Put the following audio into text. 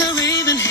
could even